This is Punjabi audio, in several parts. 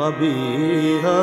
ਬਬੀਹਾ।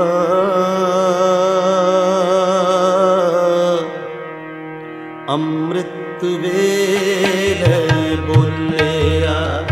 ਅੰਮ੍ਰਿਤ ਵੇਲੇ ਬੋਲਿਆ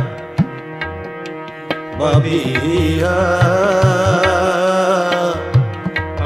ਬਬੀਹਾ।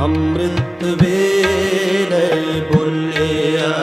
ਅੰਮ੍ਰਿਤ ਵੇਲੇ ਬੋਲਿਆ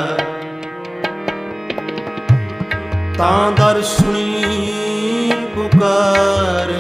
ਤਾਂ ਦਰਸ਼ਨੀ ਪੁਕਾਰ।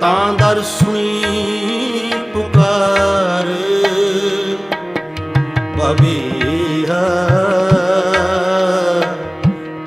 ਤਾਂ ਦਰਸ਼ਨੀ ਪੁਕਾਰ। ਬਬੀਹਾ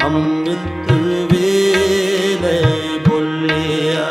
ਅੰਮ੍ਰਿਤ ਵੇਲੇ ਬੋਲਿਆ।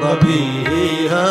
ਬਬੀਹਾ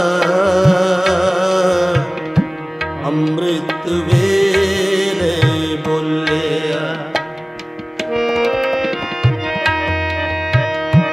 ਅੰਮ੍ਰਿਤ ਵੇ